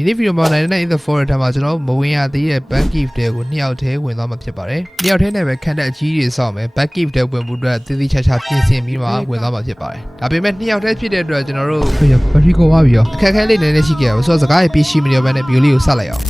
ဒီနေ့ဗီဒီယိုမှာ99 in the forum ထဲမှာကျွန်တော်မဝင်ရသေးတဲ့ back give တွေကိုနှစ်ယောက်တည်းဝင်သွားမှာဖြစ်ပါတယ်။နှစ်ယောက်တည်းနဲ့ပဲခံတဲ့အကြီးတွေစောင့်မယ် back give တွေဝင်မှုအတွက်တည်တည်ချာချာပြင်ဆင်ပြီးမှဝင်သွားမှာဖြစ်ပါတယ်။ဒါပေမဲ့နှစ်ယောက်တည်းဖြစ်တဲ့အတွက်ကျွန်တော်တို့ဟိုရပထီကိုဝါပြီးရောအခက်အခဲလေးနည်းနည်းရှိခဲ့ရပါဆိုတော့စကားရေးပြီးရှိမနေဘဲနဲ့ဗီဒီယိုလေးကိုဆက်လိုက်အောင်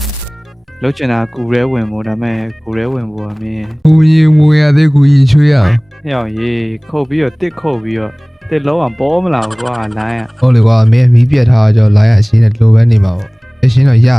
လောက်ချင်တာကူရဲဝင်ဖို့ဒါပေမဲ့ကူရဲဝင်ဖို့ကမင်းကိုရင်မွေရသေးကိုရင်ချွေးရအောင်ဟဲ့အောင်ရေးခုတ်ပြီးတော့တစ်ခုတ်ပြီးတော့တစ်လုံးအောင်ပေါ်မလာဘူးကွာလိုင်းอ่ะဟုတ်လေကွာမင်းမီးပြတ်ထားကြတော့ line အရှင်းနဲ့လိုပဲနေမှာပေါ့ အရှင်းတော့ရပါ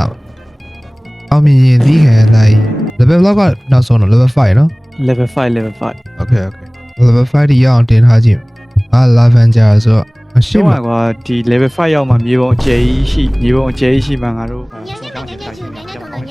အောင်မြင်ရင်ဒီခံလိုက် level block ကနောက်ဆုံးတော့ level 5နော် level 5 level 5 Okay okay level 5ဒီရအောင်တင်ထားကြည့်ငါ lavender ဆိုတော့အရှရှင်းင်းမှာပါကွာဒီ level 5ရောက်မှမြေပုံအကျယ်ကြီးရှိမြေပုံအကျယ်ကြီးရှိမှငါတို့အဲဆုံးချောင်းချင်တိုက်ချင်တာကြောက်အောင်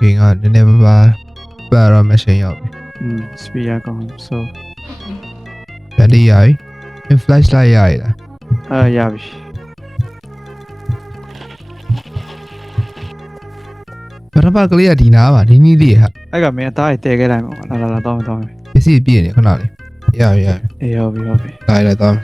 ဂိမ်းကနည်းနည်းပါးပါးပတ်တော့မရှင်းရောက် ပြီอืม speed ကောင်း so ဗန်ဒီရပြီ flash light ရရလားအာရပြီပထမကလေးကဒီနားမှာဒီနီးလေးဟာအဲ့ကမင်းအသားရတဲခဲ့လိုက်မှာလာလာလာတော့တော့မယ်ပစ္စည်းပြည့်နေခဏလေးရရရအေးဟုတ်ပြီဟုတ်ပြီလာလိုက်တော့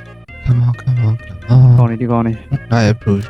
come on come on come ကော on င်းနေဒီကောင်းနေနား approach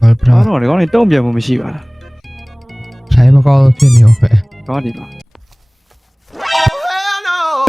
ဘာပထမကောင်းတော့ဒီကောင်းနေတုံ့ပြန်မှုမရှိပါလားထိုင်မကောင်းဖြစ်နေအောင်ပဲကောင်းဒီပါ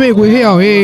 မေကွေဟေ့အောင်ဟေး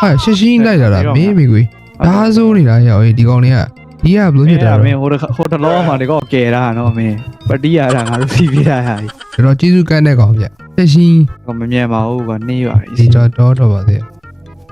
ဟာရှင်းရှင်းလိုက်လာတာမင်းမေကွေဒါဆိုးနေတာဟေ့အောင်ဟေးဒီကောင်လေးကဒီကဘယ်လိုဖြစ်တာမလဲင်းဟိုတဟိုတလောမှာဒီကောကဲတာနော်မင်းပတိရတာငါတို့စီးပြရတာကျွန်တော်ကျေးဇူးကမ်းတဲ့ကောင်ဗျရှင်းရှင်းကမမြင်ပါဘူးကနေပါဒီတော့တော့တော့ပါသေး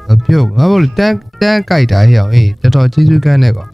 ငါပြုတ်ငါဘလို့တန်းတန်းကြိုက်တာဟေ့အောင်ဟေးတော်တော်ကျေးဇူးကမ်းတဲ့ကောင်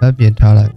လက်ပြင်ထားလိုက်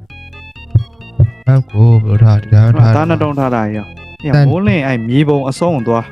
ဘက်ကိုဘယ်လိုထားဒီတိုင်းထားတားနှစ်တုံးထားတာရောညမိုးလင်းအဲ့မြေပုံအဆုံးသွား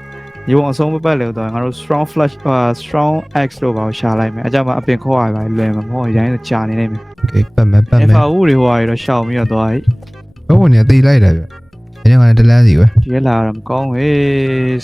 မြေပုံအဆုံးပပတ်လေတော့ငါတို့ strong flash ဟာ strong x လို့ပါရှာလိုက်မယ်အကြမ်းမအပင်ခေါ်ရပါလွယ်မှာမဟုတ်ရိုင်းကြာနေနေမယ် โอเคပတ်မယ်ပတ်မယ် FAU တွေဟိုဟာတော့ရှောင်ပြီးတော့သွားပြီ ဘယ်ဝင်နေသေးလိုက်တာဗျဒီနေ့ကလည်းတလန်းစီပဲ ဒီကလာတော့မကောင်းဟေး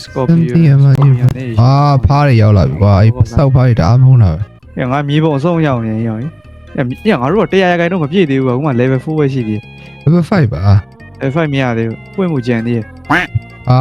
Scorpio တန်တီးအမကြီးအာဖားတွေရောက်လာပြီကွာအဲ့စောက်ဖားတွေတအားမဟုတ်တာပဲ ညငါမြေပုံအဆုံးရောက်နေရောညငါတို့က100ရာခိုင်တော့မပြည့်သေးဘူးကဥမာ level 4ပဲရှိသေးတယ် level 5ပါ level 5မရသေးဘူးပွင့်မှုကြံသေးတယ် အာ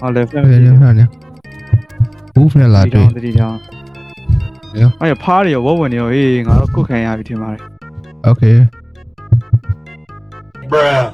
ဟော level ဘယ်လိုလဲဘူးဖနဲ့လာတွေ့ တတိတောင်းအဲ့ဖားတွေရောဝဝင်နေရောဟေးငါတို့ကုတ်ခံရပြီထင်ပါတယ် โอเค bruh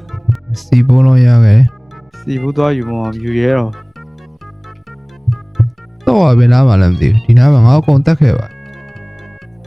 စီဘုံလုံးရခဲ့ စီဘူးသွားယူမောယူရဲတော့ တော့ဘယ်နားမှလည်းမသိဘူးဒီနားမှာငါအကုန်တက်ခဲ့ပါ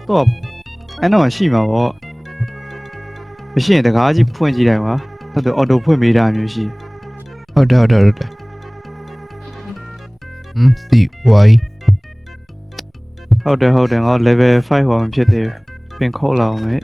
တော့အဲ့တော့ရှိမှာပေါ့မရှိရင်တကားကြီးဖွင့်ကြည့်လိုက်ပါဟုတ်တယ်အော်တိုဖွင့်ပေးတာမျိုးရှိ ဟုတ်တယ်ဟုတ်တယ်ဟုတ်တယ် ဟမ်စီဝိုင်းဟုတ်တယ်ဟုတ်တယ်ငါ level 5ဟောမဖြစ်သေးဘူးပင်ခေါက်လာအောင်မယ်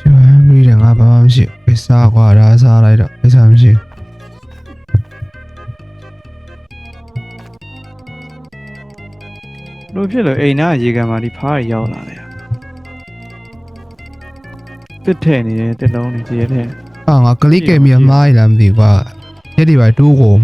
ကျွမ်းပြီးတယ်ငါဘာမှမရှိဘူးပိစားကွာဒါစားလိုက်တော့ပိစားမရှိလို့ဖြစ်လို့အိမ်နာရေကန်မှာဒီဖားရရောက်လာတယ်တစ်ထဲနေတယ်တစ်လုံးနေဒီရက်ထဲဟာငါကလစ်ကယ်မီမှားရလားမသိဘူးကွာရက်ဒီပါတိုးကို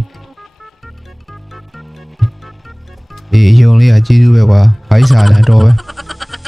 အေးယုံလေးကကျေးဇူးပဲကွာဘိုက်စားတယ်တော့ပဲ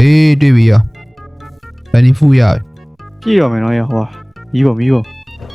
အေးတွေ့ပြီရောဘယ်နီဖူရပြည့်တော့မယ်နော်ရဟောမီးပေါ်မီးပေါ်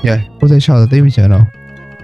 ရ96သိမ့်မချင်တော့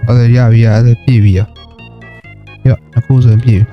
အဲ့ဒါရပြီရအဲ့ဒါပြည့်ပြီရောရောအခုဆိုရင်ပြည့်ပြီ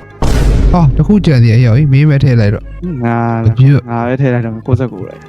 ဟာတခုကြံသေးရရောမင်းမဲထည့်လိုက်တော့ငါမပြည့်ငါပဲထည့်လိုက်တော့69လိုက်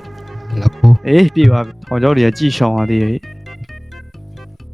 လက်ကိုအေးပြည့်ပါပြီဟောကြောတွေကကြည်ရှောင်သွားသေးရဲ့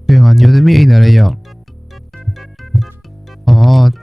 ပြန်ကညိုသမီးအိမ်သားလေးရောက်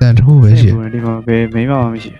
အော်တန်တခုပဲရှိဒီမှာဘယ်မိမမှမရှိ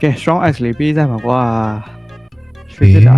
ကဲ strong x လေးပေးစမ်းပါကွာရွှေတက်တာ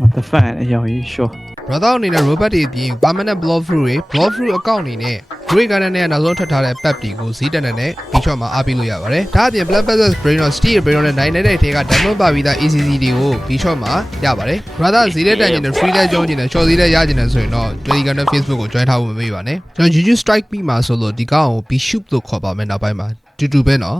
what the fan အရောင်ကြီး sure brother အနေနဲ့ robot တွေအပြင် permanent block through တွေ block through account အနေနဲ့ Grey Garden နဲ့နောက်ဆုံးထွက်ထားတဲ့ pep တွေကိုဈေးတက်တဲ့နဲ့ B-shop မှာအားပေးလို့ရပါတယ်။ဒါအပြင် Black Peppers Brain of Steel Brain နဲ့နိုင်နေတဲ့ထဲက Diamond ပါပြီးသား ACC တွေကို B-shop မှာရပါတယ်။ brother ဈေးတက်တန်ကျင်တဲ့ free လက်ကြောင်းကျင်တဲ့ short ဈေးတက်ရကျင်တဲ့ဆိုရင်တော့ Telegram နဲ့ Facebook ကို join ထားဖို့မမေ့ပါနဲ့။ကျွန်တော် YouTube Strike ပြီးမှာဆိုလို့ဒီကောင်ကို B-shoot လို့ခေါ်ပါမယ်နောက်ပိုင်းမှာ တူတူပဲနော်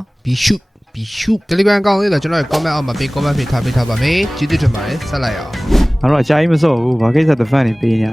B-shoot B-shoot Telegram အကောင့်လေးတော့ကျွန်တော်ရဲ့ comment အောက်မှာပေး comment ပေးထားပေးထားပါမယ်။ကျေးဇူးတင်ပါတယ်ဆက်လိုက်အောင်ငါတို့အကြိုင်းမစော့ဘူးဘာကိစ္စ the fan နေပေးညာ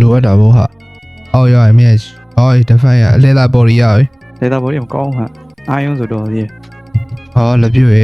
လိုအပ်တာဘို့ဟာအော်ရအမေအော်တဖန်ရအလဲလာပေါ်ရီရရဒေတာဘော်ဒီမကောင်းဟာအာယုံဆိုတော့ဒီဟောလက်ပြည့်ရ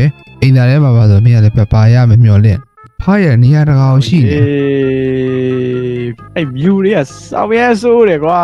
အိမ်သားထဲမှာပါဆိုမင်းကလည်းပဲပါရမယ်မျော်လင့်ဖားရနေရာတကာကိုရှိနေအေးအဲ့မြူတွေကစောက်ရဲဆိုးတယ်ကွာ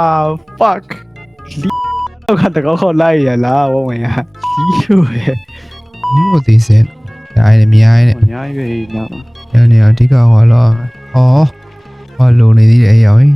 fuck လီ တော့ကတကောက်ခေါ်လိုက်ရလားဝဝင်ရလီယူပဲမင်းတို့သိစင်ညာနေမြရိုင်းနဲ့ဟိုညာရွေးညာပါညာနေအဓိကဟောလောဩဟောလုံနေသေးတယ်အဲ့ရောင်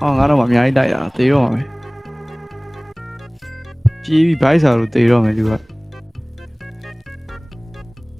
အော်ငါတော့မအများကြီးတိုက်တာတေးတော့မှာပဲကြီးပြီးဘိုက်စာလို့တေးတော့မယ်လူကဩ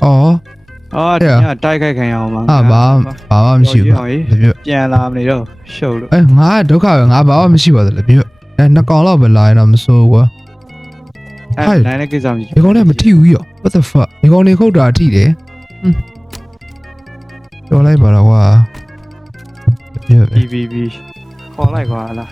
အော်တဲ့ဒီကတိုက်ခိုက်ခံရအောင်ပါဟာဘာဘာမှမရှိဘူးဟောကြီးလေပြပြန်လာမနေတော့ရှုပ်လို့အဲငါဒုက္ခပဲငါဘာမှမရှိပါဘူးလေပြ အဲနှစ်ကောင်လောက်ပဲလာရင်တော့မစိုးဘူးကွာဟဲ့အဲ့နိုင်တဲ့ကိစ္စမရှိဒီကောင်လည်းမထိဘူးရော what the fuck ဒီကောင်နေခုတ်တာထိတယ်ဟွန်းပြောလိုက်ပါတော့ကွာပြပြပြီပြီပြီခေါ်လိုက်ကွာလား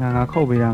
ငါငါခုတ်ပေးရ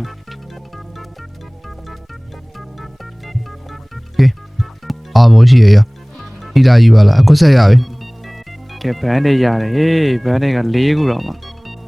မယ်အာမိုးရှိရရထိတာယူပါလားအခုဆက်ရပြီ ကဲဘန်နဲ့ရတယ်ဟေးဘန်နဲ့က၄ခုတော့မှာ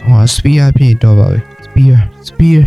ဟော spear ပြည့်တော့ပါပြီ spear spear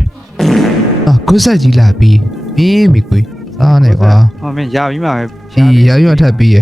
အာခုဆက်ကြီးလာပြီမင်းမိကွေစားနေကွာဟောမင်းရပြီမှာပဲဒီရရထပ်ပြီးရ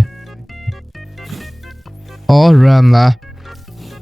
အော် ram လား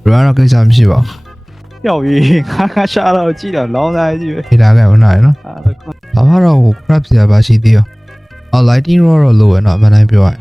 ram တော့ကိစ္စမရှိပါပျောက်ပြီငါငါရှာတော့ကြည့်တော့လောင်းသားကြီးပဲဘူးဒေတာကမနာရနော်အာတော့ဘာမှတော့ crap စရာပါရှိသေးရောအော် lighting rod တော့လိုရနော်အမှန်တိုင်းပြောရရင်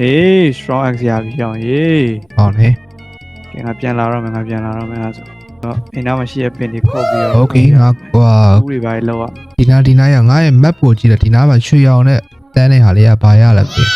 အေး strong axe ရပြီအောင်ရေဟုတ်လေကဲငါပြန်လာတော့မယ်ငါပြန်လာတော့မယ်ငါဆိုတော့အိမ်သားမရှိရပင်ဒီခုတ်ပြီးတော့ okay ငါဟွာခုတွေပါလောက်อ่ะဒီနာဒီနာရငါရဲ့ map ကိုကြည့်တယ်ဒီနာမှာရွှေရောင်နဲ့တန်းတဲ့ဟာလေးကဘာရလဲပြင်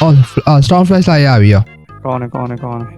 အော် strong flashlight ရပြီရောကောင်းတယ်ကောင်းတယ်ကောင်းတယ်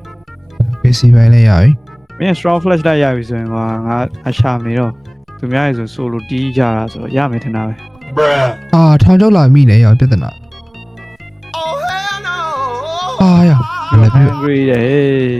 PC ပိုင်းလေးရပြီမင်း strong flashlight ရပြီဆိုရင်ကငါအရှာမေတော့သူများရေဆိုဆိုလိုတီးကြတာဆိုတော့ရမယ်ထင်တာပဲ bruh အာထောင်ကျောက်လာမိနေရောပြဿနာ အာရလည်းပြ angry တဲ့ဟေး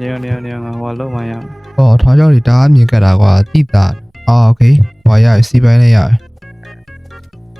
နေနေနေငါဟိုလုံးမရအောင် အော်ထောင်ချောက်တွေတအားမြင်ကြတာကွာတိတာအာโอเคဟောရပြီ C ပိုင်းလေးရပြီ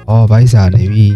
အော်ဘိုက်စာနေပြီ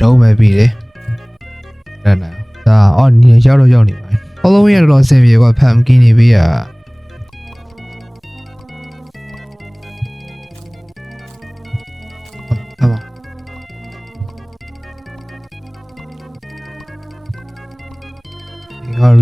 တော့မဲ့ပြီလေအဲ့နာဒါအော်နေရောက်တော့ရောက်နေပါပြီအလုံးရတော့ဆင်ပြေကွာဖမ်ကင်းနေပြီอ่ะ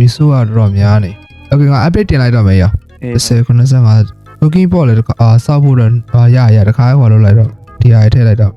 ဒီက resource ကတော်တော်များနေ Okay ငါ update တင်လိုက်တော့မယ်ရအေး10 95 looking ပေါ့လေတခါအာစောက်ဖို့တော့အာရရတခါဟောလုပ်လိုက်တော့ဒီဟာထည့်လိုက်တော့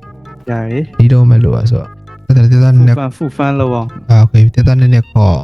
ရပြီဒီတော့မဲ့လို့อ่ะဆိုတော့တက်တက်တက်နဲ့ဖန်ဖူဖန်လောက်အောင်အာ okay တက်တက်နဲ့နဲ့ခေါ်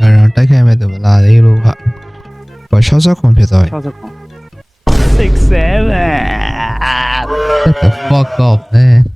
အဲ့တော့တိုက်ခိုက်မဲ့သူမလာသေးလို့ဟာဘာရှော့ဆော့ခွန်ဖြစ်သွားပြီ60ခွန်6 7 What the fuck off man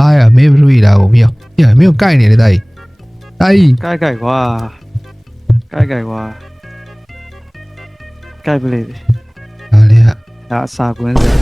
အာရမေးဘလူးလာကိုမြောက်ညမင်းကိုကိုက်နေလေတာကြီးတာကြီးကြိုက်ကြိုက်ကွာကြိုက်ကြိုက်ကွာကြိုက်ပလေးဒါလေးဟာဒါအစာကွင်းစက်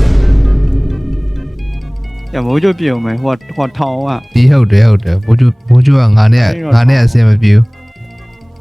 ရမိုးကြပြုံမယ်ဟိုဟိုထောင်ကဒီဟုတ်တယ်ဟုတ်တယ်ဘိုးကျဘိုးကျကငါနဲ့ငါနဲ့အစင်မပြေဘူး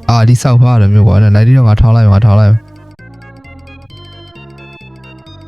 အာဒီဆောက်ဖားတယ်မျိုးကွာနဲ့လိုက်ဒီတော့ငါထောင်းလိုက်ငါထောင်းလိုက်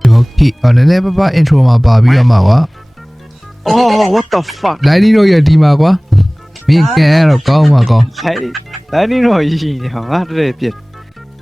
ဒီဟုတ်ကဲ့အော်နည်းနည်းပပ intro မှာပါပြီးတော့မှာကွာ Oh what the fuck လိုက်ဒီတော့ရဒီမှာကွာမင်းကန်ရတော့ကောင်းမှာကောင်းဟဲ့တိုင်းနေတော့ရှိနေဟောငါတည်းပြစ်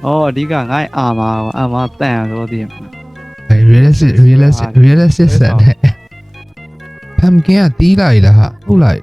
အော်အဓိကငါ့အာမာအာမာတန်ရောဒီမှာ realistic realistic realistic ဆက်တယ်ဖမ်ကင်ကတီးလိုက်လားဟာဟုတ်လိုက်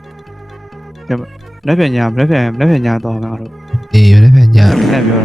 လက်ပြန်ညာလက်ပြန်လက်ပြန်ညာတော့ငါတို့အေးရလည်းဖညလက်ပြော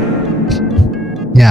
ည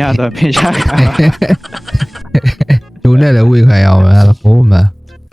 ညာတော့ဖင်ရှားခါဒိုနဲ့လည်းဝေခိုင်းအောင်လားဘိုးမ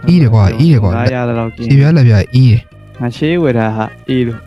အီးတယ်ကွာအီးတယ်ကွာငါရတော့กินခြေပြလက်ပြအီးတယ်ငါရှေးဝယ်တာဟာအေးလို့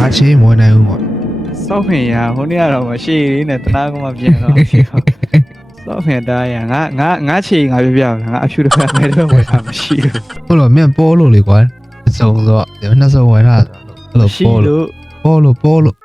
အားချေးမဝင်နိုင်ဘူးပေါ့စောက်ဖင်ရဟိုနေ့ကတော့မရှေးလေးနဲ့တနာကမှပြန်တော့စောက်ဖင်တားရငါငါငါချေငါပြပြငါအဖြူတစ်ဖက်မဲ့တော့ဝယ်တာမရှိဘူးဟုတ်လို့မင်းပေါ်လို့လေကွာအစုံဆိုတော့ဒီနှစ်စုံဝင်လာဆိုတော့ရှိပေါ်လို့လို့ပေါ်လို့ပေါ်လို့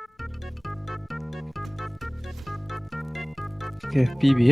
ကဲပြီးပြီ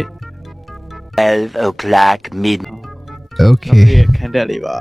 12 o'clock mid. โอเค ခန်းတက်လေးပါ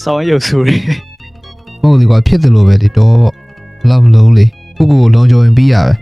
စောင်းရုပ်စုတွေ မဟုတ်လေကွာဖြစ်တယ်လို့ပဲဒီတော့ပေါ့ဘလောက်မလုံးလေကိုကိုကိုလုံးကြုံရင်ပြီးရပဲ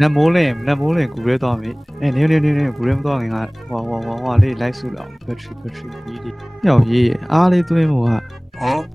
နတ်မိုးလင်နတ်မိုးလင်ကူရဲသွားပြီအဲနေနေနေနေကူရဲမသွားခင်ကဟွာဟွာဟွာဟွာလေးလိုက်စုတော့ battery battery ကြီးဒီရောက်ရေးအားလေးသွင်းမို့ဟာ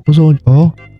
ဘုဆုံးဩ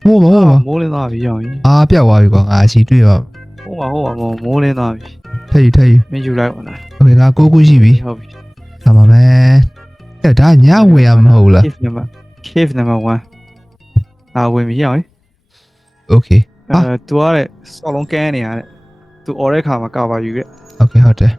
ဟိုပါဟိုပါ မိုးလင်းသွားပြီရောက်ရေး အားပြောက်သွားပြီကွာငါချီတွေ့ပါ ဟိုပါဟိုပါမိုးမိုးလင်းသွားပြီ ထည့်ယူထည့်ယူ မင်းယူလိုက်ပါလား โอเคငါကိုကိုရှိပြီ ဟုတ်ပြီ ဒါမှမယ် အဲ့ဒါညဝင်ရမဟုတ်လား cave number cave number 1အာဝင်ပြီရောက်ရေး โอเค အဲ तू ရတဲ့စော်လုံးကန်းနေရတဲ့ तू អော်တဲ့ခါမှာကာပါယူခဲ့ โอเคဟုတ်တယ်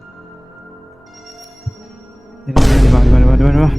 ဒီမှာဒီမှာဒီမှာဒီမှာဒီမှာ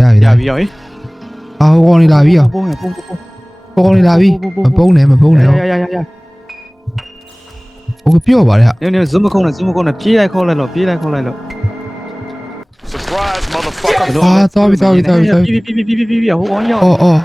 ရပြီ ရ ရ ပြီ ပြီ ရောဟေး အာဟိုကောင်နေလာပြီရော ပုံရပုံပုံ ဟိုကောင်နေလာပြီမပုံးနဲ့မပုံးနဲ့ ရရရရ ဟိုပြော့ပါတယ်ဟာ နေနေ zoom ခုံးနဲ့ zoom ခုံးနဲ့ပြေးလိုက်ခေါ်လိုက်လို့ပြေးလိုက်ခေါ်လိုက်လို့ Surprise, motherfucker. အာသွားပြီသွားပြီသွားပြီသွားပြီ ပြီပြီပြီပြီပြီဟိုကောင်ရောက် အော်အော်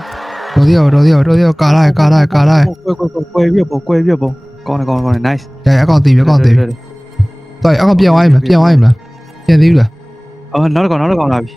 တော်သေးရောတော်သေးရောတော်သေးရောကာလိုက်ကာလိုက်ကာလိုက် ကွယ်ကွယ်ကွယ်ပြပုံကွယ်ပြပုံကောင်းတယ်ကောင်းတယ်ကောင်းတယ် nice ရရအကောင်တည်ပြီအကောင်တည်ပြီတော်ရအကောင်ပြန်သွားပြီမလားပြန်သွားပြီမလားပြန်သေးဘူးလား အော်နောက်တစ်ကောင်နောက်တစ်ကောင်လာပြီ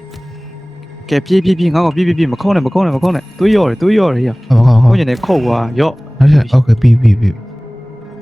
ကဲပြေးပြေးပြေးငါကောင်ပြေးပြေးပြေးမခုံးနဲ့မခုံးနဲ့မခုံးနဲ့သွေးရော်တယ်သွေးရော်တယ်ရ ဟုတ်ဟုတ်ဟုတ် ခုံးနေခုတ်သွားရော့ အဲ့ဒါโอเคပြီပြီပြီ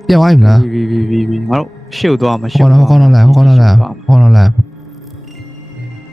ပြန်သွားပြီမလား ပြီပြီပြီပြီငါတို့ရှေ့သွားမှာရှေ့ ဟောတော့ဟောတော့လာဟောတော့လာဟောတော့လာ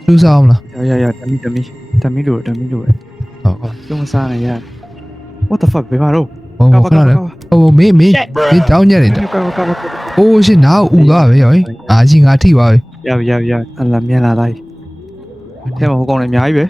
စူးစားအောင်လားရရရတမီတမီတမီလို့တမီလို့ဟုတ်ဟုတ်ကျုံစားနေရ What the fuck ဘယ်မှာတော့ဟိုခဏလေးဟိုမင်းမင်းမင်းတောင်းညက်နေတာကကကအိုးရှင်နားဥသွားပဲရောအာကြီးငါထိပါပြီရရရအလာမြန်လာလိုက်ထဲမှာဟိုကောင်လည်းအများကြီးပဲ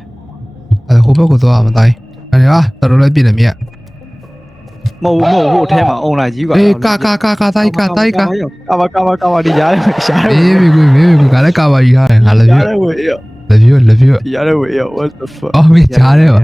အဲ့ဟိုဘက်ကိုသွားမှာတိုင်းအဲ့ဒါတော်တော်လေးပြည့်နေမြတ် မဟုတ်ဘူးမဟုတ်ဘူးဟိုအထဲမှာအုံလိုက်ကြီးကွာအေးကာကာကာကာတိုင်းကာတိုင်းကာကာဘာကာဘာကာဘာဒီရားတယ်ရှားတယ်မေးပြီကွမေးပြီကွကလည်းကာဘာကြီးထားတယ်ငါလည်းပြောလည်းပြောလည်းပြောရတယ်ဝေးရ what the fuck အော်မေးချားတယ်ပါ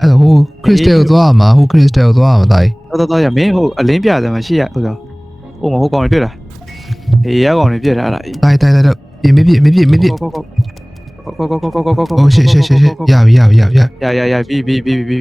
အဲ့တော့ဟိုခရစ်စတယ်ကိုသွားမှာဟိုခရစ်စတယ်ကိုသွားမှာတိုင်းတော့တော့ရမင်းဟိုအလင်းပြတယ်မှာရှေ့ရဟိုဟိုမဟုတ်ကောင်တွေတွေ့လားအေးရကောင်တွေပြက်ထားတာအေးတိုင်းတိုင်းတိုင်းတော့ပြင်းမပြင်းမပြင်းမပြင်းကောကောကောကောကောကောကောကောရှေ့ရှေ့ရှေ့ရပြီရပြီရပြီရရရရပြီပြီပြီပြီ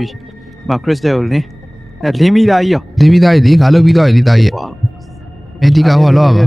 မခရစ်စတယ်ကိုလင်း အဲလင်းမိသားကြီးရောလေးပြီးသားကြီးလေငါလုတ်ပြီးသားကြီးလေးသားကြီးမင်းဒီကဟိုလောက်မှာ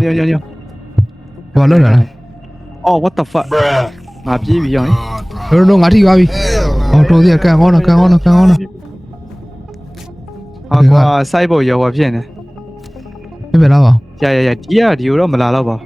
ဟိုလောက်လာလားအော် what the fuck ငါပြေးပြီးရောတို့တို့ငါထိသွားပြီအော်တော်သေးကန်ကောင်းတော့ကန်ကောင်းတော့ကန်ကောင်းတော့ဟာကွာ site ပေါ်ရောဖြစ်နေမင်းပဲလားပါရရရဒီကဒီကိုတော့မလာတော့ပါ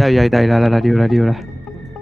ရရတိုင်လာလာလာဒီကိုလာဒီကိုလာ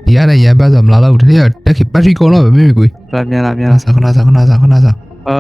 ဒီရတဲ့ရန်ပတ်ဆိုမလာတော့ဘူးတည်းကတက်ခဘက်ထရီကုန်တော့ပဲမင်းမိကွေလာမြန်လာမြန်ခဏလာစားခဏစားခဏစားခဏစား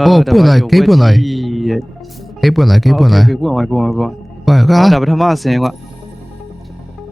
ဂိတ်ပွင့်လာဂိတ်ပွင့်လာကိတ်ပွင့်လာပွင့်ပွင့်ပွင့်ပွင့်ဟဲ့ကာဒါပထမအစင်ကွာ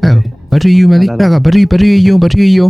ဟဲ့ဘက်ထရီယူမလေးကဘက်ထရီဘက်ထရီယူဘက်ထရီယူ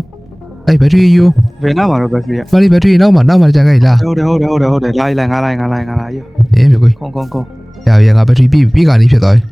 အဲ့ဘက်ထရီယူဘယ်နာမှာတော့ဘက်ထရီမလေးဘက်ထရီနောက်မှာနောက်မှာကြာခဲ့လားဟုတ်တယ်ဟုတ်တယ်ဟုတ်တယ်ဟုတ်တယ်လာလိုက်ငါလိုက်ငါလိုက်ငါလိုက်ရောအေးမိကွေခုံခုံခုံရပြီငါဘက်ထရီပြီးပြီးကနေဖြစ်သွားပြီ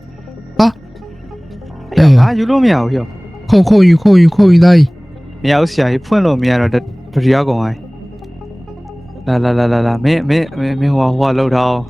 အေးငါယူလို့မရဘူးရောခုံခုံယူခုံယူခုံယူသားကြီးမရဘူးဆရာကြီးဖွင့်လို့မရတော့ဘက်ထရီအောင်အိုင်း လာလာလာလာလာမင်းမင်းမင်းမင်းဟိုဟိုလောက်ထားအောင်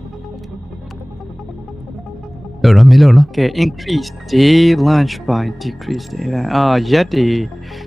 လောက်တော့မင်းလောက်တော့ Okay increase day lunch by decrease day အာရက်တွေ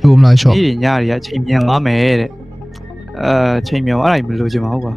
လိုမလား short ဒီညတွေကအချိန်မြန်သွားမယ်တဲ့အဲချိန်မြန်အဲ့ဒါမလိုချင်ပါဘူးကွာ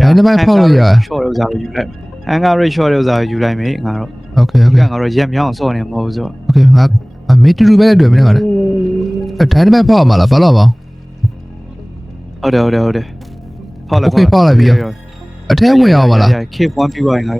dynamite ဖောက်လို့ရ short ဥစားယူလိုက် anger rate short ဥစားယူလိုက်မယ်ငါတော့ Okay okay ငါတော့ရက်မြောင်းဆော့နေမဟုတ်ဆို Okay ငါမေတူတူပဲတွေ့မင်းကလည်း dynamite ဖောက်ရမှာလားဘာလို့မအောင်ဟုတ်တယ်ဟုတ်တယ်ဟုတ်တယ် ဖောက်လိုက် Okay ဖောက်လိုက်ပြီးတော့အထဲဝင်ရပါလား Cave 1ပြီးပါရင်လား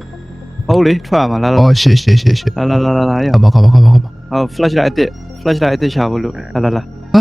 ဟုတ်လေထွက်ရမှာလားလား Oh shit shit shit shit လာလာလာလာရအောင် Come on come on come on come on ဟော flash light အစ်စ် flash light အစ်စ်ရှာဖို့လို့လာလာလာဟာ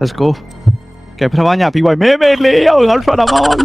Let's go ကဲပထမညပြီးပါမေမေလေးရောက်ငါတို့ထွက်တာမဟုတ်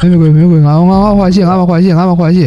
没没鬼没鬼，俺我俺我换线，俺我换线，俺我换线，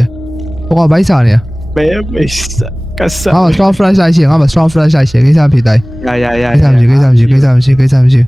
我搞白啥呢？မေမေစကဆာ俺们双 flash 下线，俺们双 flash 下线，给啥皮带？ရရရရ给啥皮？给啥皮？给啥皮？给啥皮？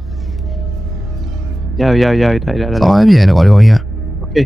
ရပြီရပြီရပြီတိုက်လာလာ Sao em vậy này gọi gọi nha. Okay.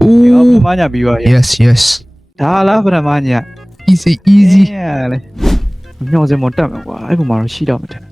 ဒီကပ Ooh. ထမညပြီးသွားရ Yes, yes. ဒါလားပထမည Easy, အေး easy. လေညောင်းစင်မတက်မှာကွာအဲ့ပုံမှာတော့ရှိတော့မတက်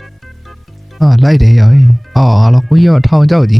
À, lại để rồi. Ờ, nó quý giờ thao cháu gì.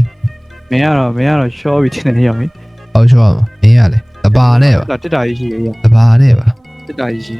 မင်းကတော့မင်းကတော့ရှော့ပြီးတင်နေရမယ် Ờ, cho mà. Mẹ à, này. Tà bà nè bà. တက်တာကြီးရှိရရ Tà bà nè bà. တက်တာကြီးရှိ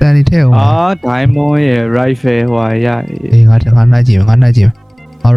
Ta đi theo အာ mà. diamond ရဲ့ rifle ဟိုရရ Ê, ngã ngã lại chìm, ngã lại chìm.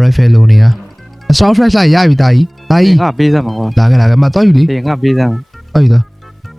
Rifle လိုနေတာ strong flash လိုက်ရပြီတာကြီးတာကြီးငါပေးစမ်းမှာကွာလာခဲ့လာခဲ့မတော့ယူလေအေးငါပေးစမ်းတော့ယူတော့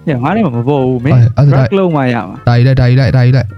ညငါလည်းမပေါ်ဘူးမင်းအဲ့ဒါ rack လုံးမှရမှာတာကြီးလိုက်တာကြီးလိုက်တာကြီးလိုက်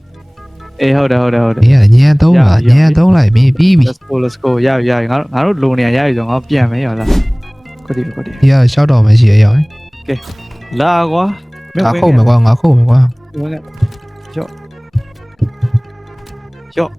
အေးဟုတ်တယ်ဟုတ်တယ်ဟုတ်တယ်မင်းကညံသုံးပါညံသုံးလိုက်မင်းပြီးပြီ let's go let's go ရပြီရပြီငါတို့ငါတို့လုံနေရရပြီဆိုငါပြန်မယ်ရလားခွတိခွတိဒီကရှောက်တော်မရှိရအောင်လာကွာငါခုတ်မယ်ကွာငါခုတ်မယ်ကွာဝင်ကကြော့ကြော့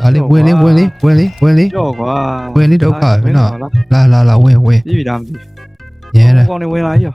ဒါလေးဝင်လေးဝင်လေးဝင်လေးဝင်လေးကြော့ကွာဝင်လေးဒုက္ခပဲနော်လာလာလာဝင်ဝင်ပြီးပြီလားမသိညံတယ်ကောင်းနေဝင်လာရော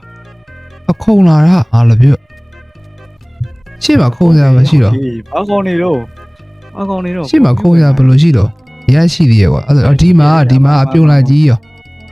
အခုံလာတာအားလည်းပြရှေ့မှာခုံစရာမရှိတော့ဘာကောင်းနေတော့ဘာကောင်းနေတော့ရှေ့မှာခုံစရာဘယ်လိုရှိတော့ရရှိသေးရဲ့ကွာအဲ့ဒါဒီမှာဒီမှာအပြုံလိုက်ကြီးရော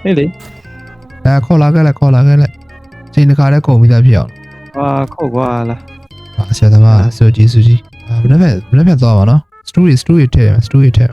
ဟေးလေအဲခေါ်လာခဲ့လိုက်ခေါ်လာခဲ့လိုက်ချိန်တစ်ခါတည်းကုန်ပြီးသားဖြစ်အောင်ဟာခုတ်ကွာလားအာဆရာသမားဆိုကြည့်ဆိုကြည့်ဘယ်နဲ့ဘယ်နဲ့ပြန်သွားပါနော် story story ထဲ story ထဲ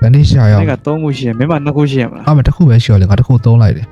ဘယ်နည်းရှာရအောင်အဲ့က3ခုရှိရမင်းမ2ခုရှိရမလားအမတစ်ခုပဲရှိရလေငါတစ်ခုသုံးလိုက်တယ်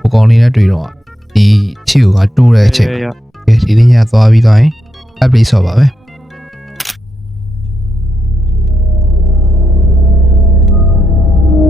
ဟိုကောင်လေးနဲ့တွေ့တော့ဒီချီကိုငါတိုးတဲ့အချိန်ရကဲဒီနေ့ညသွားပြီးသွားရင် update ဆော့ပါမယ်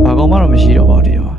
ဘာကောင်မှတော့မရှိတော့ပါဘူးဒီတော့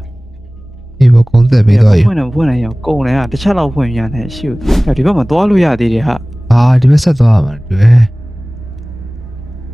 ဒီဘောကုန်းသက်ပြီးသွားရင်ဖွင့်နေဖွင့်နေရောကုန်တယ်ဟာတစ်ချက်လောက်ဖွင့်ရတယ်ရှိဦးဒီဘက်မှာသွားလို့ရသေးတယ်ဟာ အာဒီဘက်ဆက်သွားရမှာတွေ့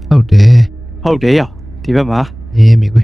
ဟုတ်တယ် ဟုတ်တယ်ရောဒီဘက်မှာအေးမိကွေ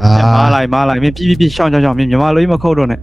အာမားလိုက်မားလိုက်မင်းပြီးပြီးပြီးရှောင်းရှောင်းရှောင်းမင်းမြမလိုကြီးမခုတ်တော့နဲ့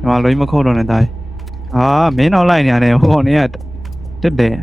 မြမလိုကြီးမခုတ်တော့နဲ့တိုင်းအာမင်းတော့လိုက်နေရတယ်ဟိုကောင်နေကတက်တယ်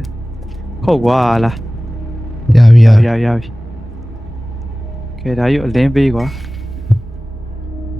ခုတ်ကွာလားရပြီရရပြီရရပြီကဲဒါကြီးကိုအလင်းပေးကွာ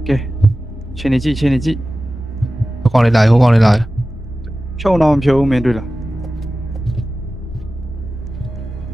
ကဲချင်းနေကြည့်ချင်းနေကြည့်ဟိုကောင်လေးလာဟိုကောင်လေးလာဖြုံတော့မဖြုံဘူးမင်းတွေ့လား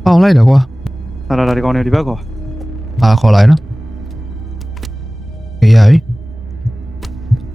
အောင်လိုက်တော့ကွာလာလာလာဒီကောင်နေဒီဘက်ကွာအာခေါ်လိုက်နော်ကဲရပြီ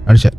အဲ့ချက်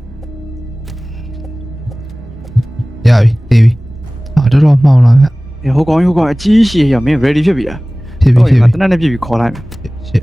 ရပြီတေးပြီအာတော်တော်မှောင်လာဗျအေးဟိုကောင်ကြီးဟိုကောင်အကြီးရှည်ရမင်း ready ဖြစ်ပြီလားဖြစ်ပြီဟုတ်ဖြစ်ငါပြီတနက်နဲ့ပြည့်ပြီခေါ်လိုက်မယ်ရှစ်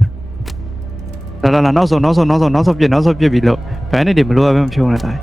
လာလာလာနောက်ဆုံးနောက်ဆုံးနောက်ဆုံးနောက်ဆုံးပြည့်နောက်ဆုံးပြည့်ပြီလို့ဘန်နဲ့တွေမလိုအပ်ဘဲမဖြုံးနဲ့တိုင်း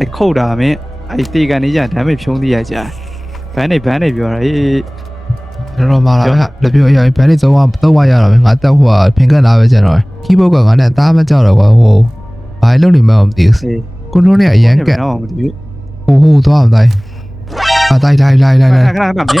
အဲခုတ်တာမင်းအဲတေကန်နေကြဓာတ်မိတ်ဖြုံးသေးရကြာ ဘန်နေဘန်နေပြောတာအေးတော်တော်မှလာဗျလက်ပြောရပြီဘယ်နဲ့သုံးရသုံးရရတော့မယ်ငါတက်ဟိုကဖင်ကက်လာပဲကျန်တော့ကီးဘုတ်ကငါနဲ့အသားမကြောက်တော့ကွာဟိုဘာလို့နေမှမသိဘူးအေးကွန်ထရိုးနဲ့အရန်ကက်တော့မသိဘူးဟိုဟိုသွားအောင်တိုင်းအာတိုင်းတိုင်းတိုင်းတိုင်းတိုင်း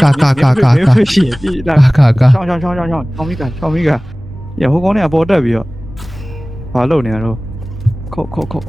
ခဏခဏခဏမင်းရှိပြီလာကာကာကာချောင်းချောင်းချောင်းချောင်းချောင်းချောင်းမိကချောင်းမိကရဟိုကောင်နေအပေါ်တက်ပြီးတော့ဘာလုပ်နေရတော့ခုတ်ခုတ်ခုတ်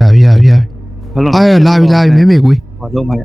ရပြီရပြီရပြီဘာလုပ်အာရလာပြီလာပြီမင်းမေကွေးဘာလုပ်မှရ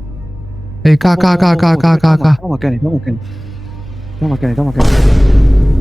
အေးကာကာကာကာကာကာကာ တော့မကန်နေတော့မကန်တော့မကန်တော့မကန်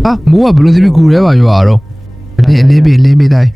ဟာမိုးကဘလို့စီပြီးကူရဲပါရွာတော့အလင်းအလင်းပေးအလင်းပေးတိုင်း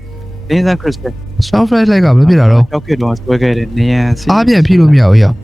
လင်းစန်ခရစ်စတယ် soft flash light ကဘလို့ဖြစ်တာတော့ ကြောက်ခဲ့တော့ဆွဲခဲ့တဲ့နေရန်စီ အားပြန်ဖြည့်လို့မရဘူးရောက်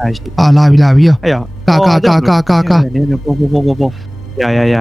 အဲ့ရှိ အာလာပြီလာပြီရောက် အဲ့ရ ကာကာကာကာကာကာ နေနေပုံပုံပုံပုံပုံရရရ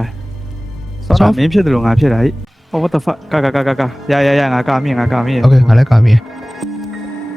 ဆောင်းမင်းဖြစ်တယ်လို့ငါဖြစ်တာဟိ Oh what the fuck ကာကာကာကာကာရရရငါကာမြင့်ငါကာမြင့် โอเคငါလည်းကာမီ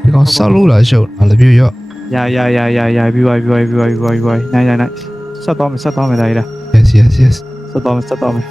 ဒီကောင်ဆောက်လို့လားရှုပ်ငါလည်းပြရော့ ရရရရရပြီးပါပြီးပါပြီးပါပြီးပါပြီးပါနိုင်နိုင်နိုင်ဆက်တော့မယ်ဆက်တော့မယ်ဒါကြီးလား yes yes yes ဆက်တော့မယ်ဆက်တော့မယ်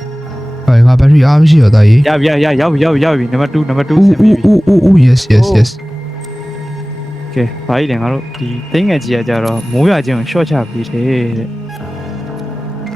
ဟိုငါဘက်ထရီအားမရှိတော့တာကြီးရပြီရရရောက်ပြီရောက်ပြီရောက်ပြီနံပါတ်2နံပါတ်2ဦးဆင်ပြီဦးဦးဦး yes yes yes ကဲဘာကြီးလဲငါတို့ဒီသိငယ်ကြီးကကြတော့မိုးရခြင်းကို short ချပြီးတယ်တဲ့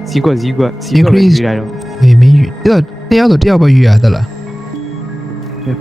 ဇီကွက်ဇီကွက်ဇီကွက်ပြီးလိုက်တော့မေးမင်းယူတော့တယောက်တော့တယောက်ပဲယူရသလား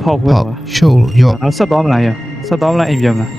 ဖောက်ခွဲဟုတ်ပါရှုပ်လို့ရော့နောက်ဆက်သွားမလားရဆက်သွားမလားအိမ်ပြန်မလား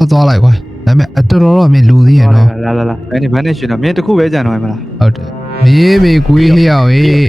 သွားသွားလိုက်ကွာဒါပေမဲ့အတော်တော်မင်းလူသေးရနော်လာလာလာဘယ်နဲ့ဘယ်နဲ့ရှင်တော့မင်းတခုပဲကြံတော့မလားဟုတ်တယ်မေးမေးကွေးလျောက်ဟေး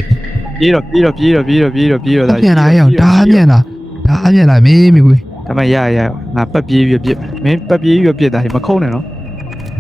ပြေးတော့ပြေးတော့ပြေးတော့ပြေးတော့ပြေးတော့ပြေးတော့ပြန်လာရအောင်ဒါမြန်လာဒါမြန်လာမေးမေးကွေးဒါမှရရငါပတ်ပြေးပြီးပြစ်မင်းပတ်ပြေးပြီးပြစ်တာမခုံးနဲ့နော်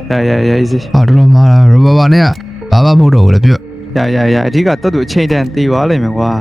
ရရရ easy ဟာတော်တော်မှားလာရဘာဘာနဲ့ကဘာမှမဟုတ်တော့ဘူးလေပြော့ရရရအဓိကတက်သူအချိန်တန်တေသွားလိမ့်မယ်ကွာ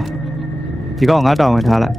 ဒီကောင်ငါတောင်းဝင်ထားလိုက်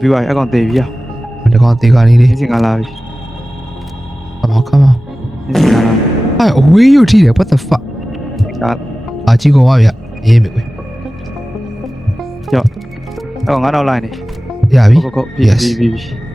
ပြီးပါပြီးပါအကောင်တေပြီးရဒီကောင်တေကနေလေးမင်းစင်ကလာပြီ come on come on မင်းစင်ကလာအဲ့အဝေးယူထိတယ် what the fuck ဒါအာကြီးကောင်ပါဗျအေးမေးကွေးအကောင်ငါတော့လိုက်နေရပြီ ကိုကိုပြီးပြီးပြီး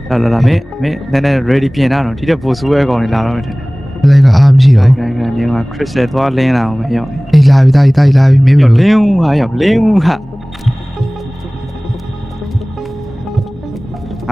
လာလာလာမင်းမင်းနည်းနည်း ready ပြင်တာတော့ဒီတက်ပို့ဆူရဲကောင်နေလာတော့မယ်ထင်တယ်လိုက်ကအားမရှိတော့ခိုင်ခိုင်နေမှာ crystal သွားလင်းလာအောင်မရောက်အေးလာပြီတာကြီးတာကြီးလာပြီမင်းမေးရောက်ကွေးလင်းဦးဟာရောက်လင်းဦးဟာ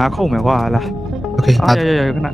အားခုံမယ်ကွာလား โอเค အာ အာ ရရရခဏ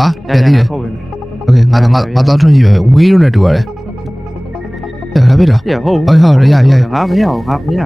အာ ရ ပြန် ရ သေးတယ် ခုံမယ် โอเคငါတော့ငါငါတော့ထွန်းကြည့်ပဲဝေးလို့နဲ့တူရတယ်ရလာပြီတော့ ရဟုတ် ဟုတ်ဟုတ်ရရရ ငါမရအောင်ငါမရ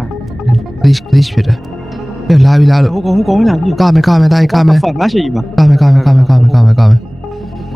glitch glitch ဖြစ်တယ်ရလာပြီလားလို့ ဟုတ်ကောဟုတ်ကောလာပြီ ကာမယ်ကာမယ်တာကြီးကာမယ် ဖတ်ငါရှိမှာ ကာမယ်ကာမယ်ကာမယ်ကာမယ်ကာမယ်ကာမယ်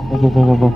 ဘောဘောဘောဘော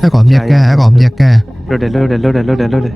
အဲ့ကောင်မြက်ကန်းအဲ့ကောင်မြက်ကန်း လွတ်တယ်လွတ်တယ်လွတ်တယ်လွတ်တယ်လွတ်တယ်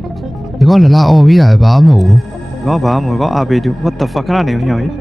ဒီကောင်လာလာအော်ပြီးတာဘာမှမဟုတ်ဘူး ငါဘာမှမကောအာဘေတူ what the fuck ခဏနေဦးညောင်ကြီး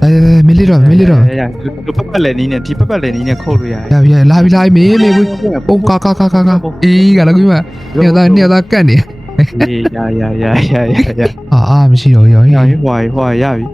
ဒါမီလီတော့မီလီတော့ရရဒီပတ်ပတ်လေနီးနဲ့ဒီပတ်ပတ်လေနီးနဲ့ခုတ်လို့ရတယ်ရပြီလာပြီလာပြီမေးမေးကွေးပုံကာကာကာကာကာအေးကလည်းကွေးမနေသားနေသားကတ်နေအေးရရရရရရအာအာမရှိတော့ရောညောင်ကြီးဟွာဟွာရပြီ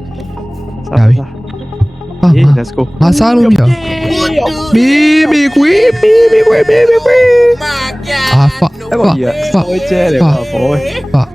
ဟာအေးငါ let's go ငါစားလို့မရမေးမေးကွေးမေးမေးကွေးမေးမေးကွေးအာဖတ်အဲ့ဖကောင်တ်ကြီးဖတ်ဟိုကျဲတယ်ကွာဘော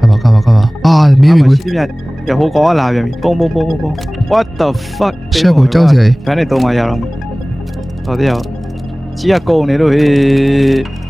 ကမကမကမအာမင်းမကွေး ရှိတယ်ပြဟိုကောင်ကလာပြန်ပြီပုံပုံပုံပုံပုံ what the fuck ရှက်ကိုကြောက်စရာကြီးဘယ်နဲ့သုံးမှရတော့ဟောတရားကြီးကကုန်နေလို့ဟေး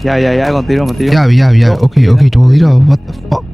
ရရရအကောင်သေးတော့မသေးရတော့ပြီရပြီရပြီ okay okay တော်သေးတော့ what the fuck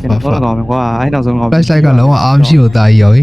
ကျွန်တော်တော့ကောင်းမယ်ကွာအဲ့နောက်ဆုံးကောင် flashlight ကလုံးဝအားမရှိတော့တာကြီးရောဟိ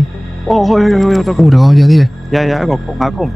အော်ဟိုဟိုဟိုဟိုဟိုတကောင်ကျန်သေးတယ်ရရအကောင်ငါကုန်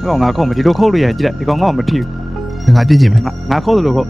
အကောင်ငါကုန်ဒီလိုခုတ်လို့ရကြည့်လိုက်ဒီကောင်ကောင်မထိဘူးငါပြစ်ကြည့်မယ်ငါခုတ်တယ်လို့ခုတ်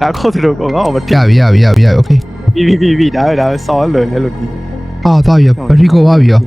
ငါခုတ်တယ်လို့ကောင်ကောင်မထိရပြီရပြီရပြီရပြီ okay ပြီးပြီးပြီးပြီးဒါပဲဒါပဲဆောင်းလွယ်လဲလို့ပြီး အာတော့ရဘရီကိုဝါပြီရော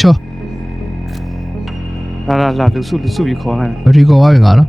ချောလာလာလာလူစုလူစုပြီးခေါ်လိုက်ဘရီကိုဝါပြီငါနော်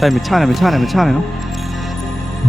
တိုက်မချနဲ့မချနဲ့မချနဲ့နော်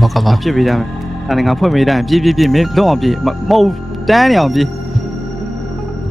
မကမဖြစ်ပေးကြမယ်အဲ့ဒါငါဖွင့်ပေးတိုင်းပြေးပြေးပြေးမင်းလွတ်အောင်ပြေးမမဟုတ်တန်းနေအောင်ပြေး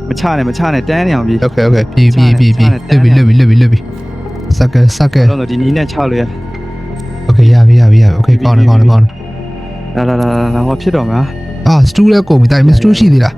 မချနဲ့မချနဲ့တန်းနေအောင်ပြေး okay okay ပြီပြီပြီပြီလွတ်ပြီလွတ်ပြီလွတ်ပြီလွတ်ပြီစကစကတော့ဒီနီးနဲ့ချလို့ရ okay ရပြီရပြီရပြီ okay ကောင်းတယ်ကောင်းတယ်ကောင်းတယ်လာလာလာလာဟောဖြစ်တော့မှာ အာစတူးလဲကုန်ပြီတိုင်မစတူးရှိသေးလား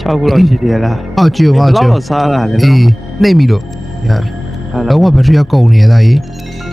6ခုလောက်ရှိသေးရလားအော်ကြည့်ပါဘယ်ကြည့်လောက်စားလာလဲအေးနှိမ့်ပြီလို့ရပြီလာလုံးဝဘရီကကုန်နေရသားကြီး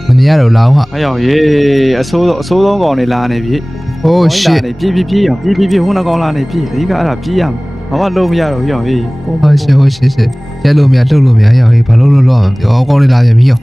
မနေရတော့လောင်းဟာအယောရေးအဆိုးဆုံးအဆိုးဆုံးကောင်နေလာနေပြီ oh shit ပြေးပြေးပြေးအောင်ပြေးပြေးပြေးဟိုနှကောင်လာနေပြေးအဓိကအဲ့ဒါပြေးရမှာဘာမှလုံးမရတော့ဘူးအောင်ဟေး oh shit oh shit shit ရဲလို့မရလှုပ်လို့မရရဟေးဘာလို့လို့လို့အောင်ပြောကောင်းနေလာပြန်ပြီရော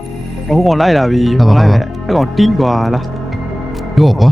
ဟိုကောင်လိုက်လာပြီဟိုလိုက်ပဲအဲ့ကောင်တီးကွာလားရောကွာ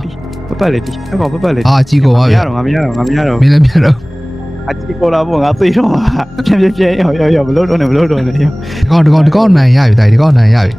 ပပတ်လေတီးအဲ့ကောင်ပပတ်လေအာကြီးကုန်ပါပြီငါမရတော့ငါမရတော့မင်းလည်းမရတော့အချီကိုလာဖို့ငါသိတော့မှာပြန်ပြန်ပြန်ရောက်ရောက်ရောက်မလို့တော့နဲ့မလို့တော့နဲ့ရောက်ဒီကောင်ဒီကောင်ဒီကောင်နိုင်ရပြီတိုင်ဒီကောင်နိုင်ရပြီ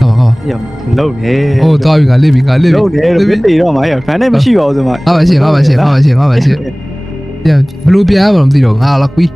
ဟောဟောရောက်မလို့နဲ့ဟိုသွားပြီငါလိပြီငါလိပြီလို့နဲ့လို့မသိတော့မှာရောက်ဖန်နဲ့မရှိပါဘူးဆိုမှငါပါရှင်ငါပါရှင်ငါပါရှင်ငါပါရှင်ပြန်ဘလို့ပြန်ရမှာမသိတော့ငါလာကွီး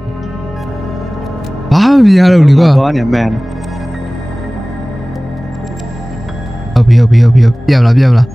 ဘာမှမရတော့ဘူးကွာသွားနေမှန်ဟုတ်ပြီဟုတ်ပြီဟုတ်ပြီပြန်မလားပြန်မလား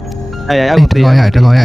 အဲ့ရရအေးတကောင်ရတကောင်ရ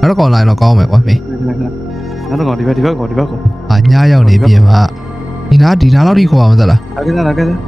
နောက်တော့ကောင်လာရင်တော့ကောင်းမယ်ကွာမင်းနောက်တော့ဒီဘက်ဒီဘက်ကောဒီဘက်ကောအာညရောက်နေပြင်မှာဒီနာဒီနာလောက်ထိခေါ်အောင်မသလားအကစားအကစား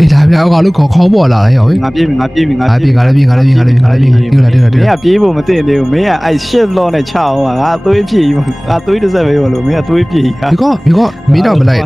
အေးဒါပြန်အောင်လို့ခေါ်ခေါင်းပေါ်လာတယ်ရောဟေးငါပြေးပြီငါပြေးပြီငါပြေးငါလည်းပြေးငါလည်းပြေးငါလည်းပြေးငါလည်းပြေးဒီလားဒီလားဒီမင်းလားကပြေးဖို့မသိသေးဘူးမင်းကအဲ့ shift law နဲ့ချအောင်ငါသွေးပြေးကြီးငါသွေးတစ်စက်ပဲလို့မင်းကသွေးပြေးကြီးဒီကောင်ဒီကောင်မင်းတော့မလိုက်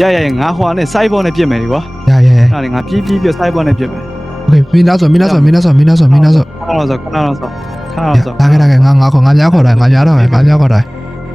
ရရရငါဟွာနဲ့ side ball နဲ့ပြစ်မယ်ဒီကွာရရရအဲ့ဒါလေငါပြေးပြေးပြ side ball နဲ့ပြစ်မယ် Okay မင်းသားဆိုမင်းသားဆိုမင်းသားဆိုမင်းသားဆိုမင်းသားဆိုခဏလောက်ဆိုခဏလောက်ဆိုခဏလောက်ဆိုဒါကဒါကငါငါခေါ်ငါများခေါ်တယ်ငါများတော့ငါများခေါ်တယ်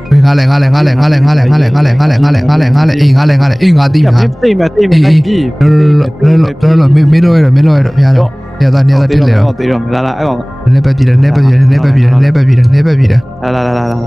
ဝင်ငါလဲငါလဲငါလဲငါလဲငါလဲငါလဲငါလဲငါလဲငါလဲငါလဲငါလဲအေးငါလဲငါလဲအေးငါသိမှာသိမှာသိမှာပြီလောလောလောလောမင်းမင်းတော့ရမင်းတော့ရမရတော့ညသားညသားတက်လေတော့တေးတော့မလာလာအဲ့ကောင်လဲပဲပြီလဲလဲပဲပြီလဲလဲပဲပြီလဲပဲပြီလဲပဲပြီလာလာလာလာလာ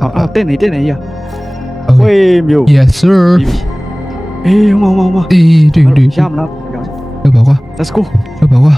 အော်တက်နေတက်နေရဝေးမျိုး yes sir အေးဟောဟောဟောအေးတွေ့တွေ့ရမလား လောက်ပါကွာ let's go လောက်ပါကွာ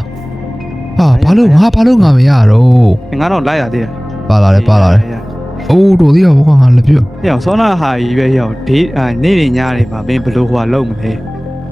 ဟာဘာလို့ငါဘာလို့ငါမရတော့ငါတော့လိုက်ရသေးတယ်ပါလာတယ်ပါလာတယ်အိုးတော်သေးတော့ကွာငါလက်ပြဟဲ့ဆောနာဟာကြီးပဲဟဲ့ဒေးအာနေ့နေညနေမှာမင်းဘလို့ဟိုလုံးမလဲ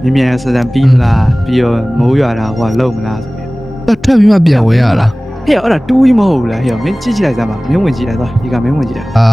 မြင်မြန်ဆန်ဆန်ပြီးမလားပြီးတော့မိုးရွာတာဟိုလုံးမလားဆိုပြီးတော့ထွက်ပြီးမှပြန်ဝဲရလားဟဲ့အဲ့ဒါတူးကြီးမဟုတ်ဘူးလားဟဲ့မင်းကြည့်ကြည့်လိုက်စမ်းပါမင်းဝင်ကြည့်လိုက်သွားဒီကမင်းဝင်ကြည့်လိုက်အာ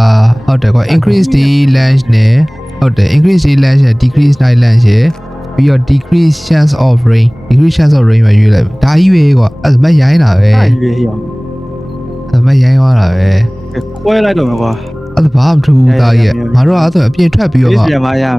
ဟုတ်တယ်ကွာ increase the launch နဲ့ဟုတ်တယ် increase the launch နဲ့ decrease night launch ရယ် ပြီးတော့ decrease chance of rain decrease chance of rain ပဲရွေးလိုက်ဒါကြီးပဲကွာအဲ့ဒါမရိုင်းတာပဲအားကြီးပဲဟဲ့အဲ့ဒါမရိုင်းသွားတာပဲခွဲလိုက်တော့မှာကွာအဲ့ဒါဘာမှမထူးဘူးဒါကြီးကငါတို့ကအဲ့ဒါအပြင်ထွက်ပြီးတော့ဒီမှပြန်မရမင်း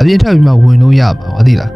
အပြင်ထွက်ပြီးမှဝင်လို့ရမှာမသိလား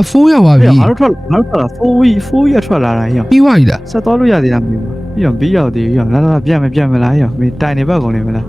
အဖိုးရောက်သွားပြီငါတို့ထွက်ငါတို့ထွက်လာ4 week 4 year ထွက်လာတာဟဲ့ပြီးသွားပြီလားဆက်သွားလို့ရသေးလားမသိဘူးပြီးတော့ပြီးရောက်သေးပြီးတော့လာလာပြန်မပြန်မလားဟဲ့မင်းတိုင်နေဘက်ကုန်နေမလား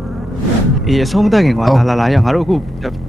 အေးအဆုံးမတက်ခင်ကွာလာလာလာဟဲ့ငါတို့အခု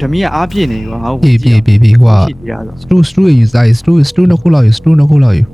ဓမီကအားပြည့်နေကွာငါတို့ပြေးပြေးပြေးပြေးကွာဖြစ်တရားဆို stew stew ယူစား stew stew နှစ်ခုလောက်ယူ stew နှစ်ခုလောက်ယူ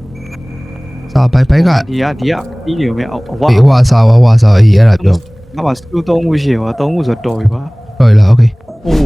စာဘိုက်ဘိုက်ကဒီကဒီကပြီးနေမယ်အဝါအေးဟွာစာဟွာဟွာစာအေးအဲ့ဒါပြောငါမှစတူ3ခုရှိကွာ3ခုဆိုတော်ပြီကွာဟုတ်ပြီလား okay အိုး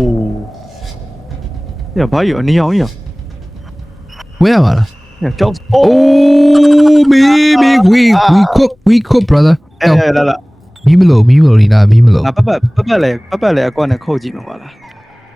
ညဘာကြီးအနီအောင်ကြီးဝဲရမှာလားညကြောက် Oh, me, me, we, we cook, we cook, brother. အဲလာလာ မီးမလို့မီးမလို့ဒီနာမီးမလို့ငါပတ်ပတ်ပတ်ပတ်လေပတ်ပတ်လေအကွက်နဲ့ခုတ်ကြည့်မှာပါလား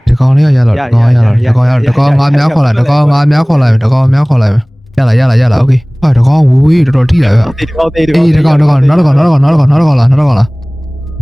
ဒီကောင်လေးကရလာဒီကောင်ရလာဒီကောင်ရဒီကောင်ငါများခေါ်လိုက်ဒီကောင်ငါများခေါ်လိုက်ဒီကောင်များခေါ်လိုက်ရလာရလာရလာ okay ဟာဒီကောင်ဝေးဝေးတော်တော်ထိလာပဲဒီကောင်းသေးတယ်အေးဒီကောင်ဒီကောင်နောက်တစ်ကောင်နောက်တစ်ကောင်နောက်တစ်ကောင်နောက်တစ်ကောင်လာနောက်တစ်ကောင်လာ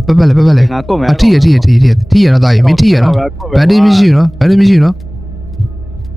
ပပလေပပလေငါကုတ်မယ်အထိရထိရထိရထိရတော့တာကြီးမင်းထိရနော်ဘန်ဒီမရှိနော်ဘန်ဒီမရှိနော်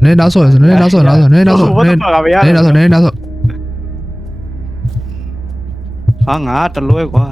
နဲနောက်ဆော့နဲနောက်ဆော့နောက်ဆော့နဲနောက်ဆော့နဲနဲနောက်ဆော့နဲနောက်ဆော့ဟာငါတလွဲကွာ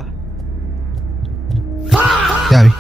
ရပြီ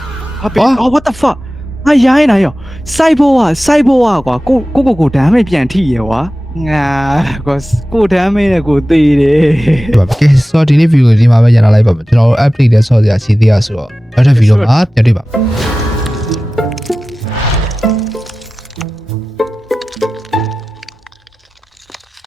ဟာပေအော် what the fuck ငါရိုင်းနေရောစိုက်ဘောကစိုက်ဘောကကွာကိုကိုကိုကိုဒမ်းမေပြန်ထိရကွာငါကိုကိုတမ်းမင်းနဲ့ကိုတည်တယ်ဒီပါကဲဆိုတော့ဒီနေ့ဗီဒီယိုဒီမှာပဲရန်လာလိုက်ပါမယ်ကျွန်တော်တို့ update တဲ့ဆော့စရာရှိသေးရဆိုတော့နောက်ထပ်ဗီဒီယိုမှာပြန်တွေ့ပါမယ်